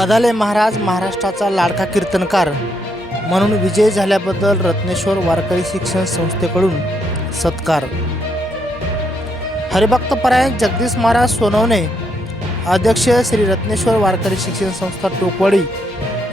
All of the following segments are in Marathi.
बदाले महाराज महाराष्ट्राचा लाडका कीर्तनकार म्हणून विजय झाल्याबद्दल रत्नेश्वर वारकरी शिक्षण संस्थेकडून सत्कार. हरिभक्तपरायण जगदीश महाराज सोनवणे अध्यक्ष श्री रत्नेश्वर वारकरी शिक्षण संस्था टोकवाडी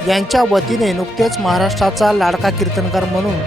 यांच्या वतीने नुकतेच महाराष्ट्राचा लाडका कीर्तनकार म्हणून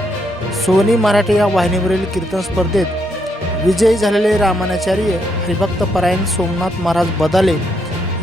सोनी मराठी या वाहिनीवरील कीर्तन स्पर्धेत विजयी झालेले रामानाचार्य हरिभक्तपरायण सोमनाथ महाराज बदाले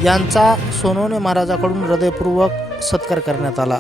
यांचा सोनवणे महाराजाकडून हृदयपूर्वक सत्कार करण्यात आला.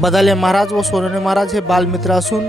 बदाले महाराज व सोनवणे महाराज हे बालमित्र असून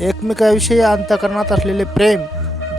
एकमेकाविषयी अंतकरणात असलेले प्रेम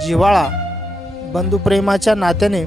जिव्हाळा बंधुप्रेमाच्या नात्याने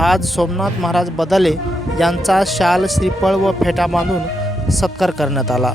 आज सोमनाथ महाराज बदाले यांचा शाल श्रीफळ व फेटा बांधून सत्कार करण्यात आला.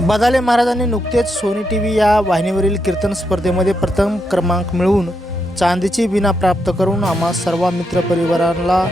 बदाले महाराजांनी नुकतेच सोनी टी व्ही या वाहिनीवरील कीर्तन स्पर्धेमध्ये प्रथम क्रमांक मिळवून चांदीची विना प्राप्त करून आम्हा सर्व मित्रपरिवाराला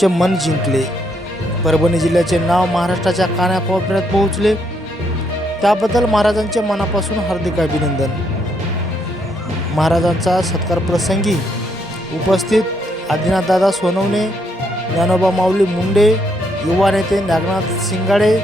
चे मन जिंकले. परभणी जिल्ह्याचे नाव महाराष्ट्राच्या कानाकोपऱ्यात पोहोचले. त्याबद्दल महाराजांचे मनापासून हार्दिक अभिनंदन. महाराजांचा सत्कार प्रसंगी उपस्थित आदिनाथदादा सोनवणे ज्ञानोबा माऊली मुंडे युवा नेते नागनाथ सिंगाडे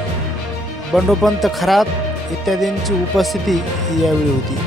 बंडोपंत खरात इत्यादींची उपस्थिती यावेळी होती.